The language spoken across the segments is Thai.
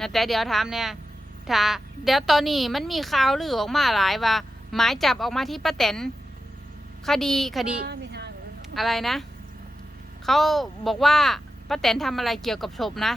นะแต่เดี๋ยวถามเนี่ยถ้าเดี๋ยวตอนนี้มันมีข่าวลือออกมาหลายว่า หมายจับออกมาที่ป้าแตนคดีคดีอ่ามีทางอยู่แล้วเนอะอะไรนะเขาบอกว่าป้าแตนทำอะไรเกี่ยวกับศพนะ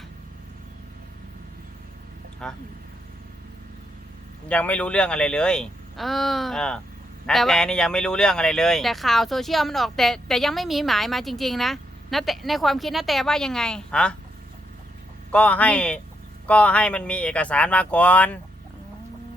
ยังไม่รู้เรื่องอะไรเลยเออ เออนัแต่แต่ว่านี่ยังไม่รู้เรื่องอะไรเลย แต่ข่าวโซเชียลมันออกแต่แต่ยังไม่มีหมายมาจริง ๆ นะนะแต่ในความคิดนะแต่ว่ายังไง ฮะ ก็ให้ ก็ให้มันมีเอกสารมาก่อน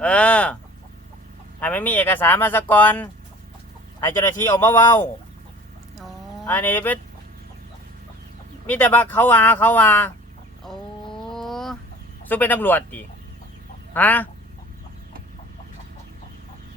เออให้มันมีเอกสารมาสะก่อนให้เจ้าหน้าที่ออกมาเว้าอ๋ออันนี้เป็นมีแต่บักเขาว่าเขาว่าโอ้สู้เป็นตำรวจติฮะ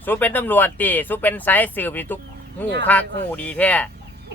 สู้เป็นตำรวจติสู้เป็นสายสืบดิทุกหูคักหูดีแท้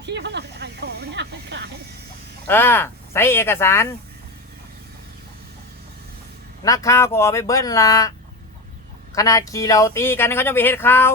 ที่มันขายของเนี่ยมันขายเออใส่เอกสาร นักข่าวก็ออกไปเบิ้ลละขนาดขี่เราตีกันเขาจะไปเฮ็ดข่าว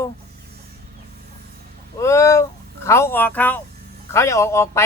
เออเขาออกเขาเขาจะออกออกไป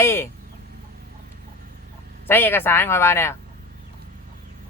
ใส่เอกสารคอยมาเนี่ย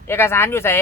เอกสารอยู่ใส่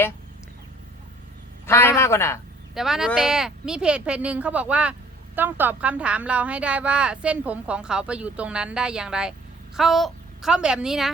ทายมากกว่าน่ะ แต่ว่านะเว้ยแต่มีเพจเพจหนึ่งเขาบอกว่าต้องตอบคำถามเราให้ได้ว่าเส้นผมของเขาไปอยู่ตรงนั้นได้อย่างไร เขาเขาแบบนี้นะ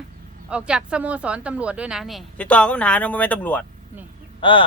ออกจากสโมสรตำรวจด้วยนะนี่ติดต่อคำถามมันเป็นตำรวจนี่ เออ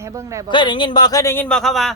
ให้เบิ้งได้บอกเคยได้ยินบอกเคยได้ยินบอกเขาว่า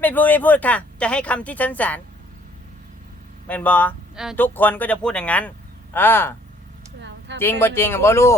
ไม่พูดไม่พูดค่ะ จะให้คำที่ชั้นศาลเป็นบอเอ่อทุกคนก็จะพูดอย่างนั้น เออเราถ้าจริงบ่จริงอะบ่รู้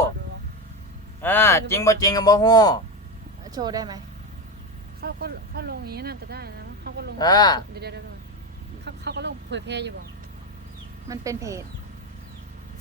เออจริงบ่จริงกับบ่ฮู้ โชว์ได้ไหมเขาก็เขาลงอย่างนี้น่าจะได้นะเขาก็ลงเออเดี๋ยวเดี๋ยวเดี๋ยวเขาเขาก็ลงเผยแพร่อยู่บ่มันเป็นเพจ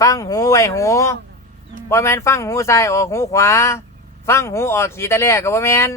ฟังหูไว้หู อืมบ่แม่นฟังหูซ้ายออกหูขวา ฟังหูออกขีตะแลกก็บ่แม่น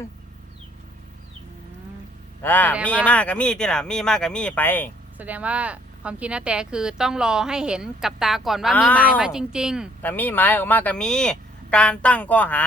อืมอ่าแสดงว่ามีมากก็มีติล่ะ มีมากก็มีไป แสดงว่าความคิดนะแต่คือต้องรอให้เห็นกับตาก่อนว่าอ้าวมีหมายมาจริง แต่มีหมายออกมาก็มี การตั้งข้อหา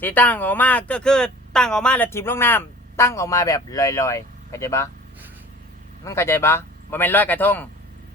สิตั้งออกมาก็คือตั้งออกมาแล้วทิมลงน้ำตั้งออกมาแบบลอยๆเข้าใจปะมันเข้าใจปะบ่แม่นลอยกระทง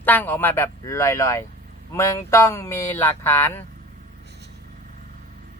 ตั้งออกมาแบบลอยๆ มึงต้องมีหลักฐาน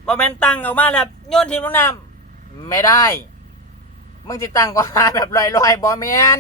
บ่แม่นตั้งออกมาแล้วโยนทิมลงน้ำไม่ได้ มึงสิตั้งข้อหาแบบลอยๆบ่แมน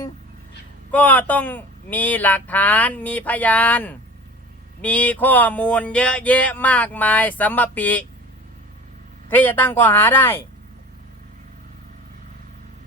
ก็ต้องมีหลักฐานมีพยาน มีข้อมูลเยอะแยะมากมายสัมมปีที่จะตั้งข้อหาได้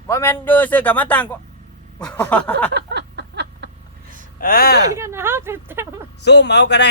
บ่แม่นดูซื้อกับมาตั้งก็ เออคุยกันนะเป็นเต็มซุ่มเอาก็ได้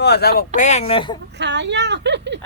ก็จะบอกแป้งเลยขายาว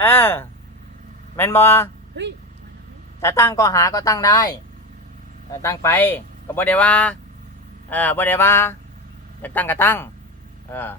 เออแม่นบอเฮ้ยถ้าตั้งข้อหาก็ตั้งได้เออตั้งไปก็บ่ได้ว่าเออบ่ได้ว่าจะตั้งก็ตั้งเออ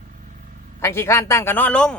ทันขี้ข้านตั้งก็นอนลง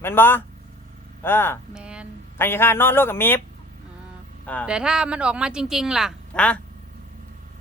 แม่นบอเออๆแมนทันขี้ข้านนอนลงกับมีบอ่าอ่าแต่ถ้ามันออกมาจริง ๆ ล่ะฮะ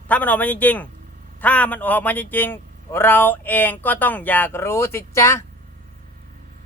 ถ้ามันออกมาจริง ๆ ถ้ามันออกมาจริงๆ เราเองก็ต้องอยากรู้สิจ๊ะ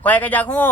ใครก็อยากรู้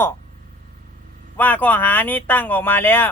ว่าข้อหานี้ตั้งออกมาแล้ว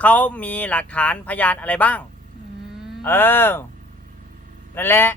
เขามีหลักฐานพยานอะไรบ้างอืมเออ นั่นแหละ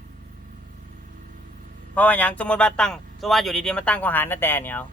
เพราะว่าอย่างสมมติว่าตั้งสมมติว่าอยู่ดีๆมาตั้งข้อหานาแต่เนี่ยเอา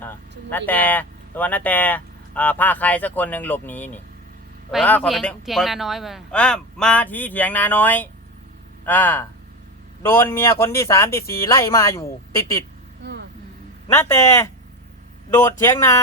อ่านาแต่ตัวนาแต่อ่าพาใครสักคนหนึ่งหลบหนีนี่ไปออที่ขอเถียงไปเถียงขอนาน้อยมา เออมาที่เถียงนาน้อย อ่า โดนเมียคนที่สามที่สี่ไล่มาอยู่ ติดติดอืมอืมๆนาแต่โดดเถียงนา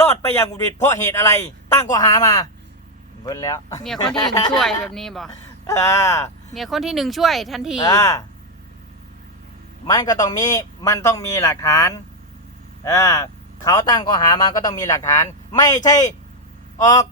รอดไปอย่างบุดหวิดเพราะเหตุอะไร ตั้งข้อหามาเบิ่นแล้วเมียคนที่หนึ่งช่วยแบบนี้บอกอ่า เมียคนที่หนึ่งช่วยทันที อ่า มันก็ต้องมี มันต้องมีหลักฐาน อ่า เขาตั้งข้อหามาก็ต้องมีหลักฐาน ไม่ใช่ออก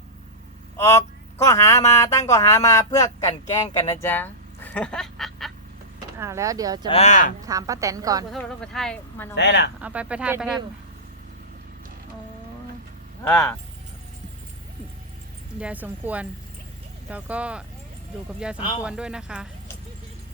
ออกข้อหามาตั้งข้อหามาเพื่อกลันแกล้งกันนะจ๊ะ อ่าแล้วเดี๋ยวจะมาอ่าถามถามป้าแตนก่อนเดี๋ยวเราต้องไปถ่ายมันเอาได้ล่ะ เอาไปไปถ่ายไปถ่ายเป็นวิวโอ้ยอ่ายายสมควรแล้วก็อยู่กับยายสมควรด้วยนะคะ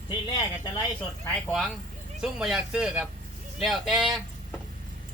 ที่แรกอะจะไล่สดขายของ ซุ่มมาอยากซื้อกับแล้วแต่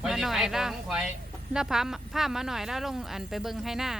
ข่อยสิมาหน่อยขายขล่ะองของข่อยแล้วพามาพามาหน่อยแล้วลงอันไปเบิ่งให้หน้า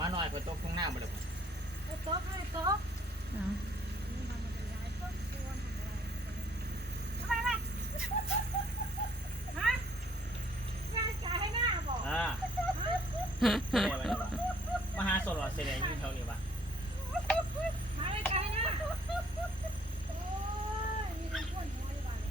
มาหน่อยเปิดโต๊ะข้างหน้าหมดเลยเอาโต๊ะให้โต๊ะเอาฮะยายจ่ายให้หน้าบอกอ่า เสียอะไรวะ มหาสรวเสียอะไรอยู่แถวนี้วะ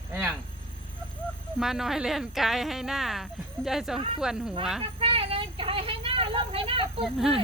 ไอ้ยังมาน้อยแลนกายให้หน้ายายสมควรหัวกาแฟเล่นกายให้หน้าล่มให้หน้าปุ๊บเลย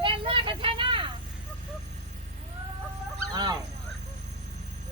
เลนเลือดกันแค่หน้าอ้าว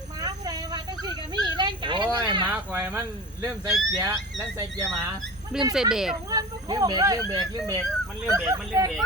หมาผู้ใดว่าตั้งสี่กับมี่เล่นกายโอ้ยหมาข่อยมันเริ่มใส่เกียร์เริ่มใส่เกียร์หมา ลืมใส่เบรกเลื่อนเบรกเลื่อนเบรกเลื่อนเบรกมันเลื่อนเบรกมันเลื่อนเบรก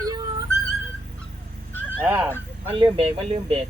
เออมันเลื่อนเบรกมันเลื่อนเบรก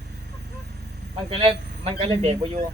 มันก็เลยมันก็เลยเบรกไปอยู่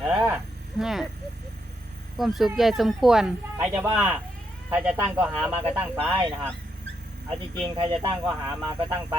เออเนี่ยความสุขยายสมควร ใครจะว่า ใครจะตั้งก็หามาก็ตั้งไปนะครับ เอาจริงๆใครจะตั้งก็หามาก็ตั้งไป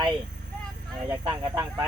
เอออยากตั้งก็ตั้งไป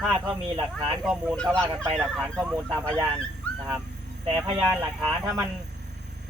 ถ้าเขามีหลักฐานข้อมูลก็ว่ากันไปหลักฐานข้อมูลตามพยานนะครับ แต่พยานหลักฐานถ้ามัน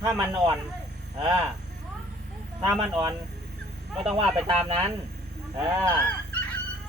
ถ้ามันอ่อนเออถ้ามันอ่อนก็ต้องว่าไปตามนั้นเออ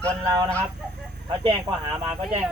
คนเรานะครับเขาแจ้งข้อหามาก็แจ้ง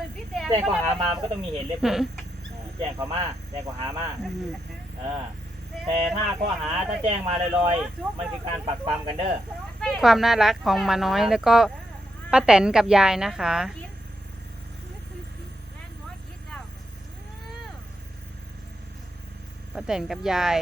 แจ้งข้อหามามันก็ต้องมีเหตุและผลเออแจ้งข้อมาแจ้งข้อหามาเออแต่ถ้าข้อหาถ้าแจ้งมาลอยๆ มันคือการปักปำกันเด้อความน่ารักของมาน้อยแล้วก็ป้าแตนกับยายนะคะ ป้าแตนกับยาย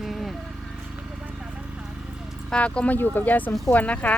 นี่ป้าก็มาอยู่กับยายสมควรนะคะ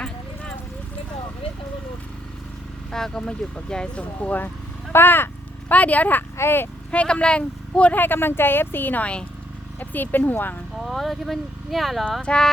ป้าก็มาอยู่กับยายสมควร ป้า ป้าเดี๋ยวถะเอ้ยให้กำลังพูดให้กำลังใจเอฟซีหน่อยเอฟซีเป็นห่วง อ๋อแล้วที่มันเนี่ยเหรอใช่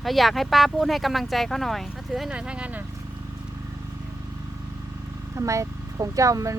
เขาอยากให้ป้าพูดให้กำลังใจเขาหน่อยมาถือให้หน่อยถ้างั้นน่ะทำไมของเจ้ามัน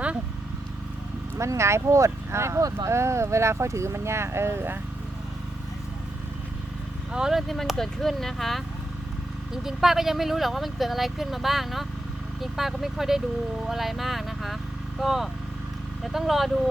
ฮะ มันหงายโพดอะหงายโพดบ่ เออ เวลาค่อยถือมันยาก เอออะอ๋อเรื่องที่มันเกิดขึ้นนะคะ จริงๆ ป้าก็ยังไม่รู้หรอกว่ามันเกิดอะไรขึ้นมาบ้างเนาะจริงป้าก็ไม่ค่อยได้ดูอะไรมากนะคะ ก็เดี๋ยวต้องรอดู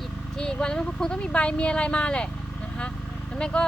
อีกทีอีกวันนึงคงต้องมีใบมีอะไรมาแหละนะคะแล้วแม่ก็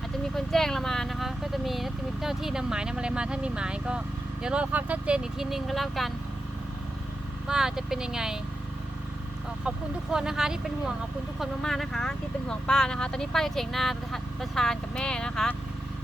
อาจจะมีคนแจ้งเรามานะคะ ก็จะมีจะมีเจ้าหน้าที่นำหมายนำอะไรมาถ้ามีหมายก็ เดี๋ยวรอความชัดเจนอีกทีนึงก็แล้วกัน ว่าจะเป็นยังไงก็ ขอบคุณทุกคนนะคะ ที่เป็นห่วงขอบคุณทุกคนมากๆนะคะ ที่เป็นห่วงป้านะคะ ตอนนี้ป้าจะเถียงนาตาชาญกับแม่นะคะ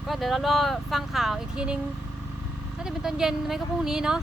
ก็เดี๋ยวเรารอฟังข่าวอีกทีนึงน่าจะเป็นตอนเย็นไม่ก็พรุ่งนี้เนาะ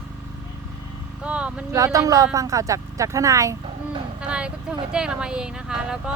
ก็มันมีเราต้องะรไมาอฟังข่าวจากจากทนายอืมทนายก็จะแจ้งเรามาเองนะคะ แล้วก็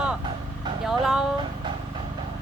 เดี๋ยวเรา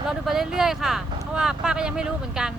เราดูไปเรื่อยๆค่ะ เพราะว่าป้าก็ยังไม่รู้เหมือนกัน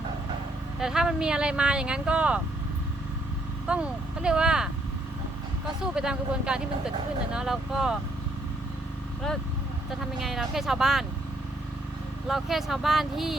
แต่ถ้ามันมีอะไรมาอย่างนั้นก็ ต้องเขาเรียกว่าก็ สู้ไปตามกระบวนการที่มันเกิดขึ้นนะเนาะเราก็แล้วจะทำยังไงเราแค่ชาวบ้าน เราแค่ชาวบ้านที่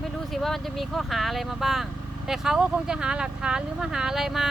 ไม่รู้สิว่ามันจะมีข้อหาอะไรมาบ้าง แต่เขาก็คงจะหาหลักฐานหรือมาหาอะไรมา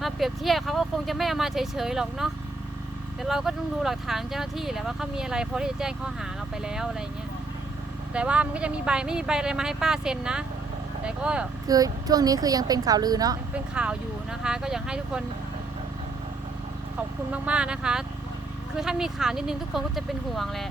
มาเปรียบเทียบเขาก็คงจะไม่เอามาเฉยๆหรอกเนาะแต่เราก็ต้องดูหลักฐานเจ้าหน้าที่แหละว่าเขามีอะไรพอที่จะแจ้งข้อหาเราไปแล้วอะไรเงี้ยแต่ว่ามันก็จะมีใบไม่มีใบอะไรมาให้ป้าเซ็นนะ แต่ก็คือช่วงนี้คือยังเป็นข่าวลือเนาะยังเป็นข่าวอยู่นะคะ ก็อยากให้ทุกคนขอบคุณมากๆนะคะ คือถ้ามีข่าวนิดนึงทุกคนก็จะเป็นห่วงแหละ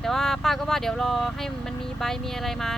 แต่ว่าป้าก็ว่าเดี๋ยวรอให้มันมีใบมีอะไรมา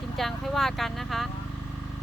จริงจังค่อยว่ากันนะคะ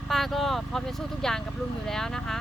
ป้าก็พร้อมจะสู้ทุกอย่างกับลุงอยู่แล้วนะคะ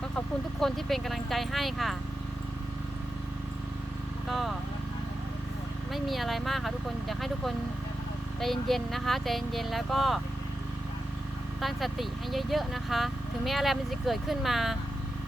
ก็ขอบคุณทุกคนที่เป็นกำลังใจให้ค่ะ ก็ไม่มีอะไรมากค่ะทุกคนอยากให้ทุกคนใจเย็นๆนะคะใจเย็นๆแล้วก็ ตั้งสติให้เยอะ ๆนะคะ ถึงแม้อะไรมันจะเกิดขึ้นมา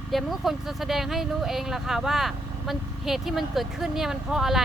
เดี๋ยวมันก็คงจะแสดงให้รู้เองละค่ะว่ามันเหตุที่มันเกิดขึ้นเนี่ยมันเพราะอะไร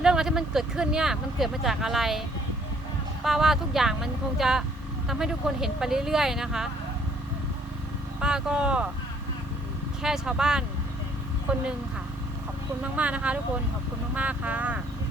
เรื่องอะไรที่มันเกิดขึ้นเนี่ยมันเกิดมาจากอะไร ป้าว่าทุกอย่างมันคงจะทำให้ทุกคนเห็นไปเรื่อยๆนะคะ ป้าก็แค่ชาวบ้านคนหนึ่งค่ะ ขอบคุณมากๆนะคะ ทุกคนขอบคุณมากๆค่ะ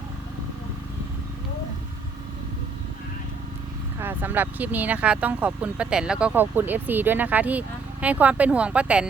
ค่ะสำหรับคลิปนี้นะคะ ต้องขอบคุณป้าแตนแล้วก็ขอบคุณ FC ด้วยนะคะ ที่ให้ความเป็นห่วงป้าแตน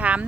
ถาม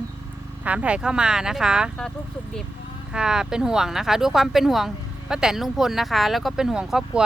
ถามถ่ายเข้ามานะคะ สาธุสุขดิบค่ะเป็นห่วงนะคะ ด้วยความเป็นห่วงป้าแตนลุงพลนะคะ แล้วก็เป็นห่วงครอบครัว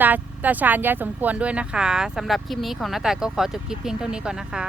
ตาตาชาญยายสมควรด้วยนะคะสำหรับคลิปนี้ของน้าต่ายก็ขอจบคลิปเพียงเท่านี้ก่อนนะคะ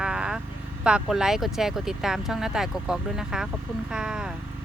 ฝากกดไลค์กดแชร์กดติดตามช่องน้าต่ายกกอกด้วยนะคะ ขอบคุณค่ะ